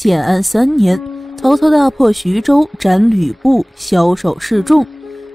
建安三年，曹操大破徐州，斩吕布，枭首示众。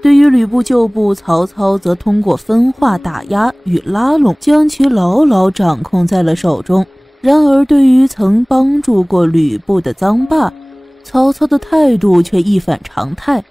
对于吕布旧部，曹操则通过分化、打压与拉拢，将其牢牢掌控在了手中。然而，对于曾帮助过吕布的臧霸，曹操的态度却一反常态。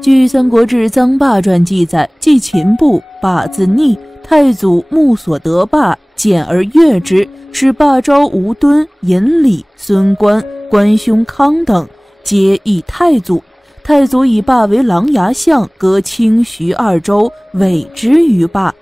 据《三国志·臧霸传》记载，即秦部，霸自逆，太祖目所得霸，简而悦之，使霸招吴敦、尹礼、孙观、关兄康等，皆议太祖。太祖以霸为琅琊相，割清徐二州，委之于霸。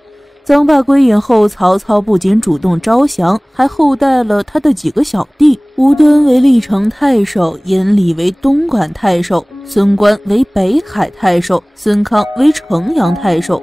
臧霸归隐后，曹操不仅主动招降，还厚待了他的几个小弟：吴敦为历城太守，尹礼为东莞太守，孙观为北海太守，孙康为城阳太守，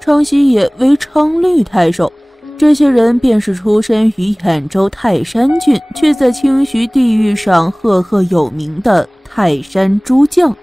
昌西也为昌律太守。这些人便是出身于兖州泰山郡，却在清徐地域上赫赫有名的泰山诸将。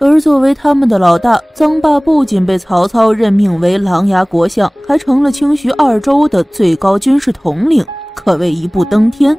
而作为他们的老大，臧霸不仅被曹操任命为琅琊国相，还成了清徐二州的最高军事统领，可谓一步登天。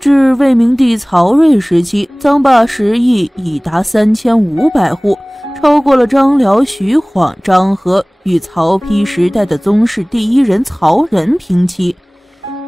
至魏明帝曹睿时期，臧霸食邑已达三千五百户，超过了张辽、徐晃、张合，与曹丕时代的宗室第一人曹仁平齐。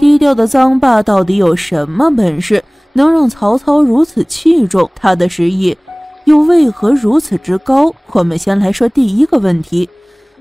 低调的臧霸到底有什么本事，能让曹操如此器重他的食邑？又为何如此之高？我们先来说第一个问题：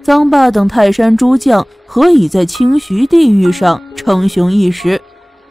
臧霸等泰山诸将何以在清徐地域上称雄一时？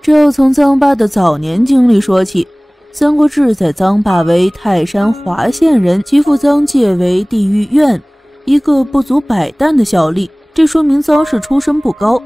这要从臧霸的早年经历说起。《三国志》在臧霸为泰山华县人，其父臧介为地狱院，一个不足百担的小吏，这说明臧氏出身不高。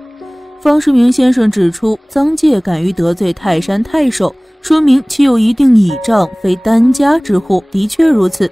方世明先生指出，臧介敢于得罪泰山太守。说明其有一定倚仗，非单家之户。的确如此。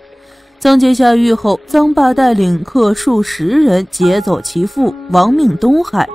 臧介下狱后，臧霸带领客数十人劫走其父，亡命东海，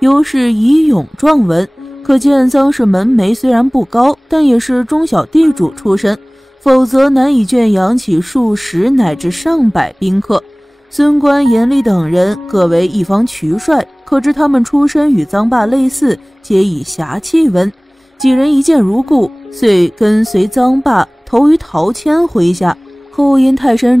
由是以勇壮闻。可见臧氏门楣虽然不高，但也是中小地主出身，否则难以圈养起数十乃至上百宾客。孙观、严厉等人各为一方渠帅，可知他们出身与臧霸类似，皆以侠气闻。几人一见如故，遂跟随臧霸投于陶谦麾下。后因泰山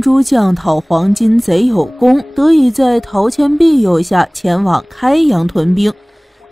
诸将讨黄金贼有功，得以在陶谦庇佑下前往开阳屯兵。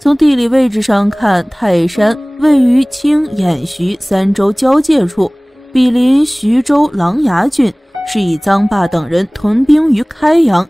从地理位置上看，泰山位于青兖徐三州交界处，毗邻徐州琅琊郡，是以臧霸等人屯兵于开阳，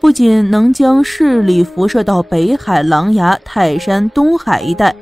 不仅能将势力辐射到北海、琅琊、泰山、东海一带。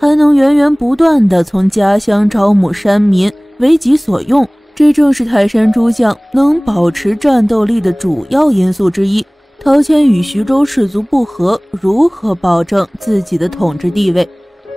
还能源源不断地从家乡招募山民为己所用，这正是泰山诸将能保持战斗力的主要因素之一。陶谦与徐州士族不和，如何保证自己的统治地位？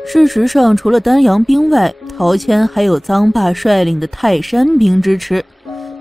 事实上，除了丹阳兵外，陶谦还有臧霸率领的泰山兵支持。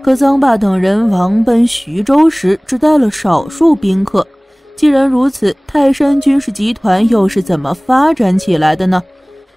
可臧霸等人亡奔徐州时，只带了少数宾客。既然如此，泰山军事集团又是怎么发展起来的呢？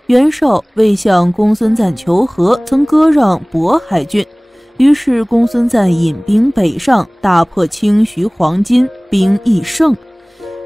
袁绍为向公孙瓒求和，曾割让渤海郡，于是公孙瓒引兵北上，大破清徐黄巾，兵亦胜。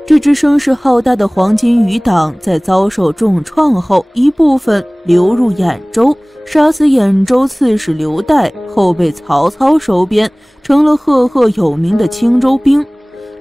这支声势浩大的黄巾余党在遭受重创后，一部分流入兖州，杀死兖州刺史刘岱，后被曹操收编，成了赫赫有名的青州兵。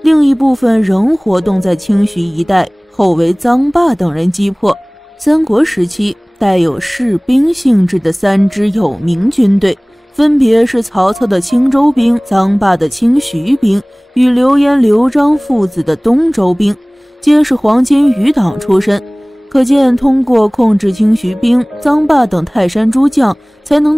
另一部分仍活动在清徐一带，后为臧霸等人击破。三国时期带有士兵性质的三支有名军队，分别是曹操的青州兵、臧霸的青徐兵与刘焉、刘璋父子的东州兵，皆是黄巾余党出身。可见，通过控制青徐兵，臧霸等泰山诸将才能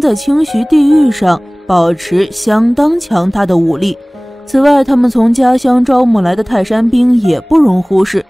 在青徐地域上保持相当强大的武力。此外，他们从家乡招募来的泰山兵也不容忽视。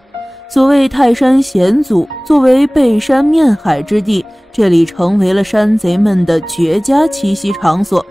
所谓泰山险阻，作为背山面海之地，这里成为了山贼们的绝佳栖息场所。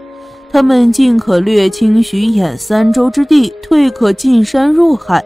他们进可略清徐兖三州之地，退可进山入海。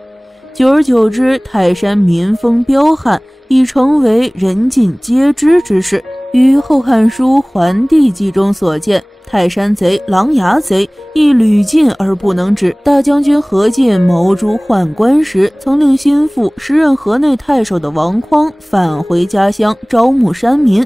久而久之，泰山民风彪悍，已成为人尽皆知之事。与《后汉书·桓帝纪》中所见。泰山贼、琅琊贼亦屡禁而不能止。大将军何进谋诛宦官时，曾令心腹时任河内太守的王匡返回家乡招募山民。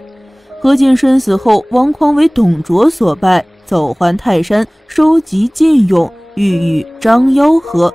何进身死后，王匡为董卓所败，走还泰山，收集禁勇，欲与张妖和，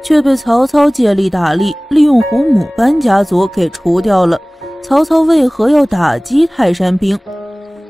却被曹操借力打力，利用胡母班家族给除掉了。曹操为何要打击泰山兵？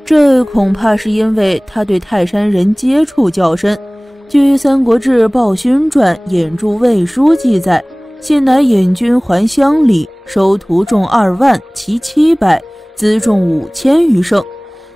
这恐怕是因为他对泰山人接触较深。据《三国志·鲍勋传》引注魏书记载，信乃引军还乡里，收徒众二万，骑七百，辎重五千余乘。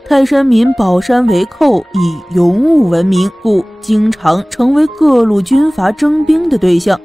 泰山民保山为寇，以勇武闻名，故经常成为各路军阀征兵的对象。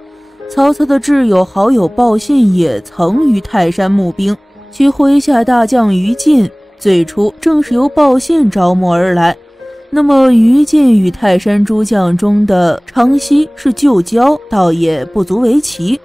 曹操的挚友好友鲍信也曾于泰山募兵，其麾下大将于禁。最初正是由鲍信招募而来，那么于禁与泰山诸将中的昌西是旧交，倒也不足为奇。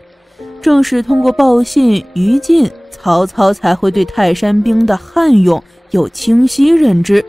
正是通过鲍信、于禁，曹操才会对泰山兵的悍勇有清晰认知。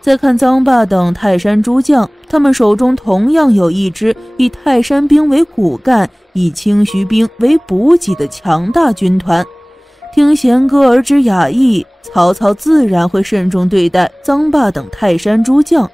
再看臧霸等泰山诸将，他们手中同样有一支以泰山兵为骨干、以清徐兵为补给的强大军团。听弦歌而知雅意，曹操自然会慎重对待臧霸等泰山诸将。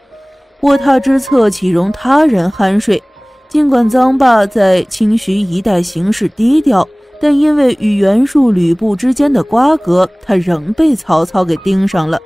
卧榻之侧岂容他人酣睡？尽管臧霸在清徐一带行事低调，但因为与袁术、吕布之间的瓜葛，他仍被曹操给盯上了。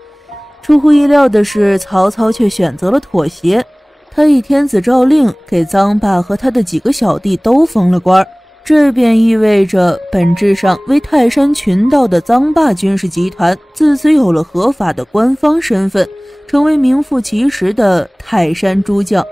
出乎意料的是，曹操却选择了妥协。他以天子诏令，给臧霸和他的几个小弟都封了官儿。这便意味着，本质上为泰山群盗的臧霸军事集团自此有了合法的官方身份，成为名副其实的泰山诸将。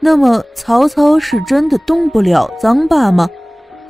那么，曹操是真的动不了臧霸吗？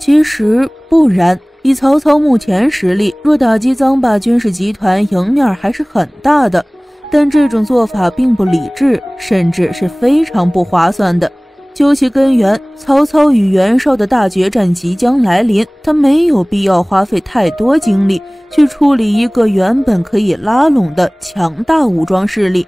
其实不然。以曹操目前实力，若打击臧霸军事集团，赢面还是很大的。但这种做法并不理智，甚至是非常不划算的。究其根源，曹操与袁绍的大决战即将来临，他没有必要花费太多精力去处理一个原本可以拉拢的强大武装势力。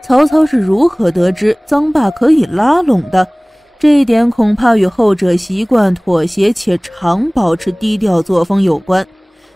曹操是如何得知臧霸可以拉拢的？这一点恐怕与后者习惯妥协且常保持低调作风有关。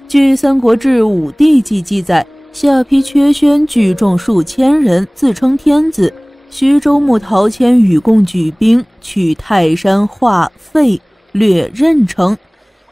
据《三国志·武帝纪》记载，下邳缺宣聚众数千人，自称天子。徐州牧陶谦与共举兵取泰山化废，略任城。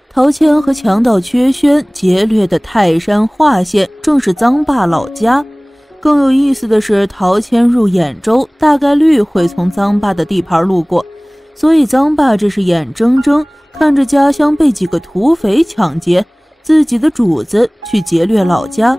陶谦和强盗薛宣劫掠的泰山化县，正是臧霸老家。更有意思的是，陶谦入兖州，大概率会从臧霸的地盘路过，所以臧霸这是眼睁睁看着家乡被几个土匪抢劫，自己的主子去劫掠老家。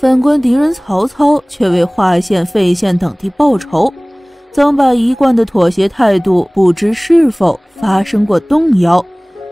反观敌人曹操，却为华县、费县等地报仇。臧霸一贯的妥协态度，不知是否发生过动摇，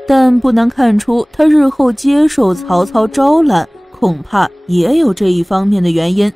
但不难看出，他日后接受曹操招揽，恐怕也有这一方面的原因。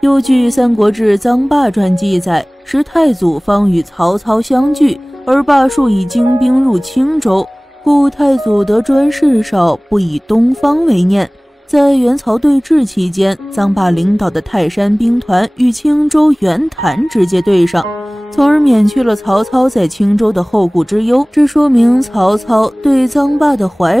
又据《三国志·臧霸传》记载，时太祖方与曹操相聚，而霸术已精兵入青州，故太祖得专事少，不以东方为念。在元曹对峙期间，臧霸领导的泰山兵团与青州袁谭直接对上，从而免去了曹操在青州的后顾之忧。这说明曹操对臧霸的怀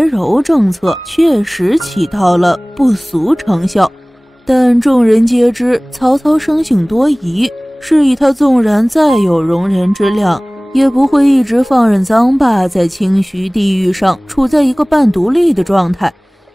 柔政策确实起到了不俗成效。但众人皆知，曹操生性多疑，是以他纵然再有容人之量，也不会一直放任臧霸在清徐地域上处在一个半独立的状态。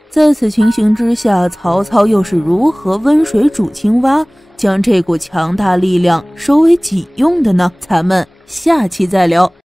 在此情形之下，曹操又是如何温水煮青蛙，将这股强大力量收为己用的呢？咱们下期再聊。